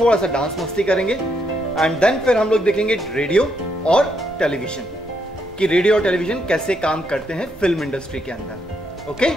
थोड़ा सा डांस मस्ती करेंगे एंड देन फिर हम लोग देखेंगे रेडियो और टेलीविज़न कि रेडियो और टेलीविज़न कैसे काम करते हैं फ़िल्म इंडस्ट्री के अंदर okay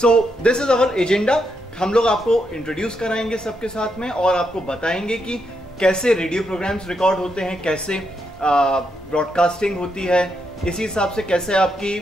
so this is our agenda हम लोग आपको इंट्रोड्यूस कराएँगे सबके साथ में, और आपको बताएँगे कि कैसे रेडियो प्रोग्राम्स रिकॉर्ड होते हैं, कैसे ब्रॉडकास्टिंग होती है, इसी हिसाब से कैसे आपकी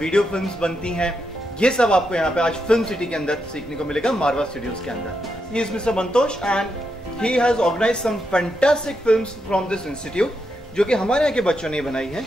वीडियो फिल्म्स बनती हैं ये सब आपको यहाँ पे आज फ़िल्म सिटी के अंदर सीखने को मिलेगा मारवा स्टूडियोज के अंदर। He is mister Mantosh and he has organise some fantastic films from this institute जो कि हमारे यहाँ के बच्चों ने बनाई हैं,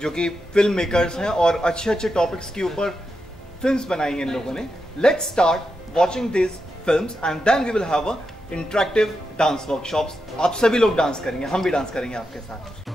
जो कि फ़िल्म मेकर्स हैं और अच्छे अच्छे टॉपिक्स के ऊपर फिल्म्स बनाई हैं इन लोगों ने। Let's start watching this film and then we will have a interactive dance workshops आप सभी लोग डांस करेंगे, हम भी डांस करेंगे आपके साथ।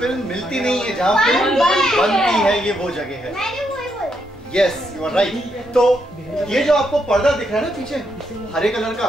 फ़िल्म मिलती नहीं है जहाँ फ़िल्म बनती है। ये वो जगह है। मैंने वही बोला। यस यू आर राइट तो ये जो आपको पर्दा दिख रहा है ना पीछे हरे कलर का?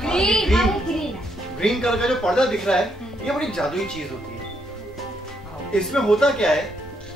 ग्रीन ग्रीन ग्रीन कलर का जो पर्दा दिख रहा है ये बड़ी जादुई चीज़ होती है। इसमें होता क्या है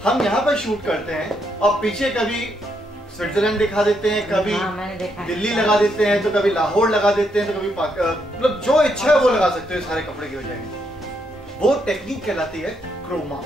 हम यहाँ पर शूट करते हैं और पीछे कभी स्विट्जरलैंड दिखा देते हैं कभी हाँ, है। दिल्ली लगा देते हैं तो कभी लाहौर लगा देते हैं तो कभी मतलब जो इच्छा है वो लगा सकते हो सारे कपड़े की वजह वो टेक्निक कहलाती है क्रोमा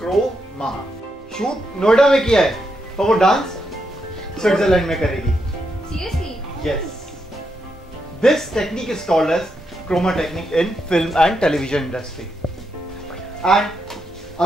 क्रोमा शूट नोएडा में किया है तो वो डांस स्विट्जरलैंड में करेगी। Seriously Yes. This technique is called as chroma technique in film and television industry. And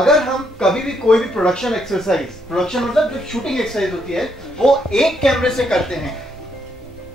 अगर हम कभी भी कोई भी प्रोडक्शन एक्सरसाइज प्रोडक्शन मतलब जो शूटिंग एक्सरसाइज होती है वो एक कैमरे से करते हैं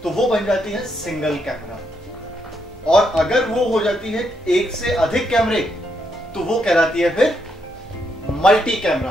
तो वो बन जाती है सिंगल कैमरा और अगर वो हो जाती है एक से अधिक कैमरे तो वो कहलाती है फिर मल्टी कैमरा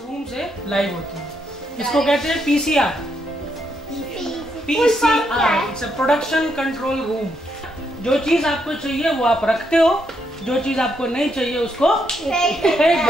रूम से लाइव होती है। इसको कहते हैं PCR PCR it's a production control room जो चीज़ आपको चाहिए वो आप रखते हो। जो चीज़ आपको नहीं चाहिए उसको फेंक है।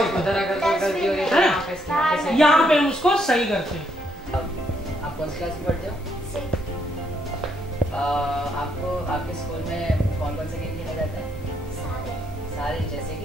तो यहाँ पे हम उसको सही करते हैं। आप कौन सी क्लास में पढ़ते हो? आपको स्कूल में कौन कौन से गेम खेले जाते हैं? सारे सारे जैसे कि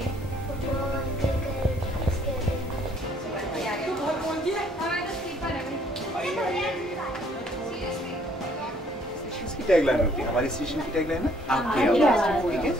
टैगलाइन होती है हमारी स्टेशन की टैगलाइन है आपकी आवाज़ ठीक है?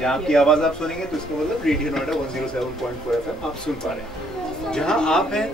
जहाँ आपकी आवाज़ आप सुनेंगे तो इसका मतलब रेडियो नोएडा 107.4 एफएम आप सुन पा रहे हैं। जहाँ आप हैं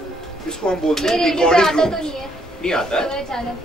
इसको हम बोलते हैं रिकॉर्डिंग रूम नहीं आता? है आता है।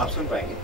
आप सुन पाएँगे।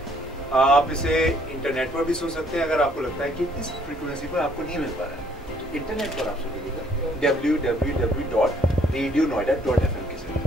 आप इसे इंटरनेट पर भी सुन सकते हैं, अगर आपको लगता है कि इस फ्रीक्वेंसी पर आपको नहीं मिल पा रहा है तो इंटरनेट पर आप सुन लीजिएगा। W W W dot radio Noida dot F M के ज़रिए।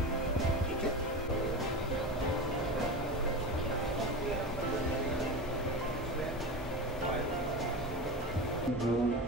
ठीक है? Thank